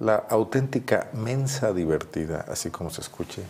La auténtica mensa divertida, así como se escuche,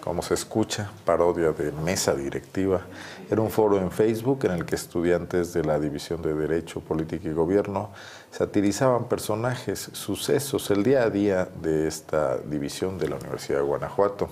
como se escucha, parodia de mesa directiva, era un foro en Facebook en el que estudiantes de la División de Derecho, Política y Gobierno satirizaban personajes, sucesos, el día a día de esta división de la Universidad de Guanajuato,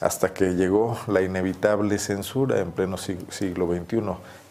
hasta que llegó la inevitable censura en pleno siglo XXI.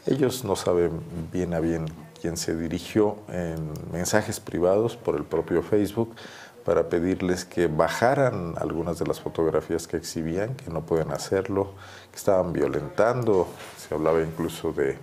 Ellos no saben bien a bien quien se dirigió en mensajes privados por el propio Facebook para pedirles que bajaran algunas de las fotografías que exhibían, que no pueden hacerlo, que estaban violentando, se hablaba incluso de,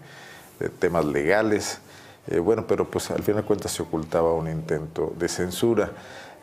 temas legales. Eh, bueno, pero pues al fin de cuentas se ocultaba un intento de censura.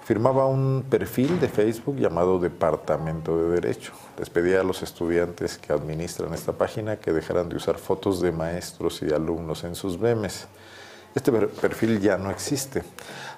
Firmaba un perfil de Facebook llamado Departamento de Derecho. Les pedía a los estudiantes que administran esta página que dejaran de usar fotos de maestros y alumnos en sus memes. Este perfil ya no existe.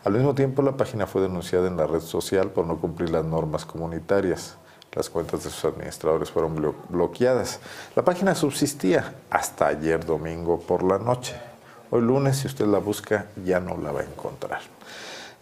Al mismo tiempo, la página fue denunciada en la red social por no cumplir las normas comunitarias. Las cuentas de sus administradores fueron bloqueadas. La página subsistía hasta ayer domingo por la noche. Hoy lunes, si usted la busca, ya no la va a encontrar.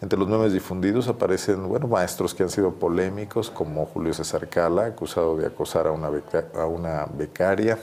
Entre los memes difundidos aparecen bueno, maestros que han sido polémicos, como Julio César Cala, acusado de acosar a una, becaria.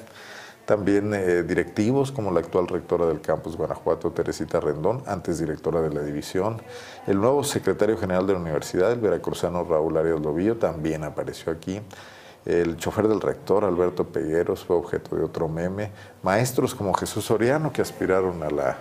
También eh, directivos como la actual rectora del campus Guanajuato, Teresita Rendón, antes directora de la división. El nuevo secretario general de la universidad, el veracruzano Raúl Arias Lobillo, también apareció aquí. El chofer del rector, Alberto Pegueros, fue objeto de otro meme. Maestros como Jesús Soriano, que aspiraron a la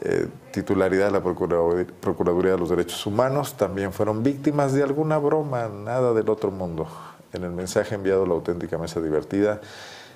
eh, titularidad de la Procuraduría de los Derechos Humanos, también fueron víctimas de alguna broma, nada del otro mundo. En el mensaje enviado a la auténtica mesa divertida,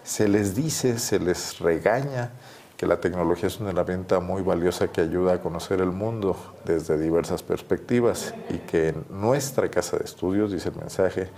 se les dice, se les regaña que la tecnología es una herramienta muy valiosa que ayuda a conocer el mundo desde diversas perspectivas y que en nuestra casa de estudios, dice el mensaje,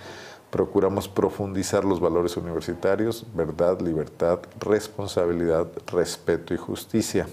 procuramos profundizar los valores universitarios, verdad, libertad, responsabilidad, respeto y justicia.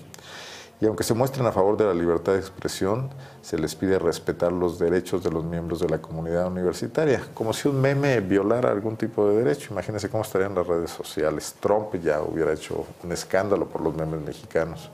Y aunque se muestren a favor de la libertad de expresión, se les pide respetar los derechos de los miembros de la comunidad universitaria, como si un meme violara algún tipo de derecho. Imagínense cómo estarían las redes sociales. Trump ya hubiera hecho un escándalo por los memes mexicanos.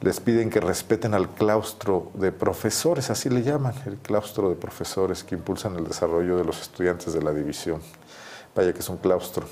Les piden que respeten al claustro de profesores, así le llaman, el claustro de profesores que impulsan el desarrollo de los estudiantes de la división. Vaya que es un claustro.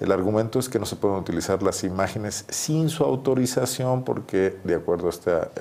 El argumento es que no se pueden utilizar las imágenes sin su autorización porque, de acuerdo a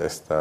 este,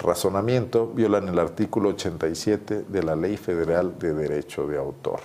razonamiento, violan el artículo 87 de la Ley Federal de Derecho de Autor.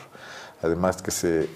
Además que se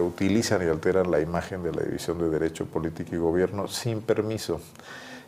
utilizan y alteran la imagen de la División de Derecho, Política y Gobierno sin permiso.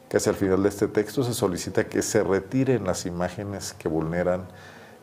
Casi al final de este texto se solicita que se retiren las imágenes que vulneran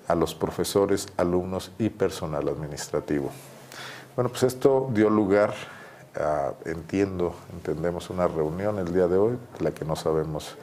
a los profesores, alumnos y personal administrativo. Bueno, pues esto dio lugar a, entiendo, entendemos, una reunión el día de hoy, la que no sabemos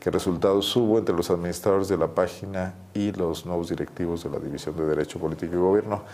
qué resultados hubo entre los administradores de la página y los nuevos directivos de la División de Derecho Político y Gobierno.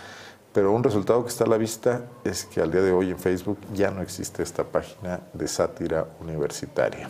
Pero un resultado que está a la vista es que al día de hoy en Facebook ya no existe esta página de sátira universitaria.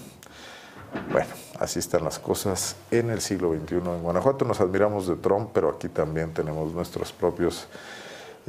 Bueno, así están las cosas en el siglo XXI en Guanajuato. Nos admiramos de Trump, pero aquí también tenemos nuestros propios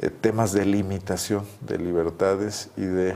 eh, temas de limitación de libertades y de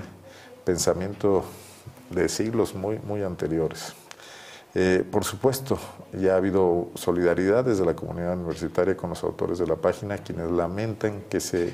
pensamiento de siglos muy, muy anteriores. Eh, por supuesto, ya ha habido solidaridad desde la comunidad universitaria con los autores de la página, quienes lamentan que se,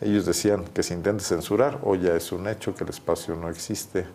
ellos decían que se intente censurar, o ya es un hecho que el espacio no existe,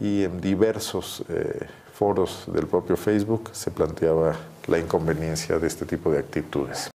y en diversos eh, foros del propio Facebook se planteaba la inconveniencia de este tipo de actitudes.